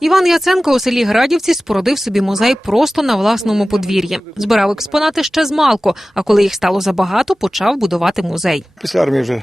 Іван Яценко у селі Градівці спорудив собі музей просто на власному подвір'ї. Збирав експонати ще з малку, а коли їх стало забагато, почав будувати музей. Після армії вже е,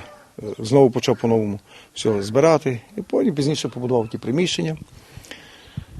знову почав по-новому все збирати. І потім пізніше побудував ті приміщення.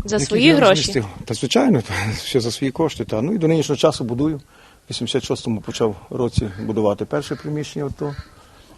За свої гроші. розмістив. Та звичайно, та, все за свої кошти. Та. Ну і до нинішнього часу будую. В 86-му почав році будувати перше приміщення, ото,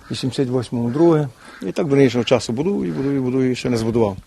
в 88-му друге. І так до нинішнього часу будую, будую, будую, і ще не збудував.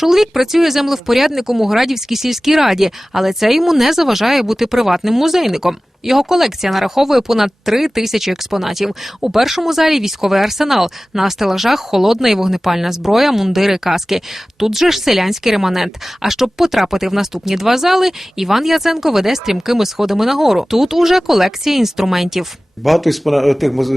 Чоловік працює землевпорядником у Градівській сільській раді, але це йому не заважає бути приватним музейником. Його колекція нараховує понад три тисячі експонатів. У першому залі військовий арсенал. На стелажах холодна і вогнепальна зброя, мундири, каски. Тут же ж селянський реманент. А щоб потрапити в наступні два зали, Іван Яценко веде стрімкими сходами нагору. Тут уже колекція інструментів. Багато тих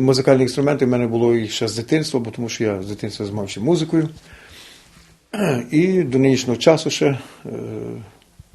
музикальних інструментів в мене було і ще з дитинства, бо тому що я з дитинства займався музикою. І до нинішнього часу ще е,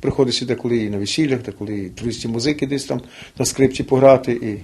приходиться деколи і на весіллях, деколи і туристі музики десь там на скрипці пограти, і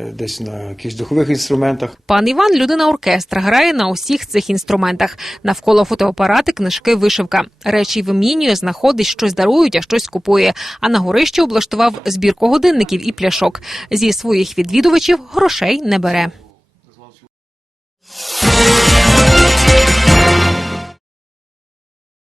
е, десь на якихось духових інструментах. Пан Іван людина оркестра, грає на усіх цих інструментах. Навколо фотоапарати, книжки, вишивка. Речі вимінює, знаходить, щось дарують, а щось купує. А на горищі облаштував збірку годинників і пляшок. Зі своїх відвідувачів грошей не бере.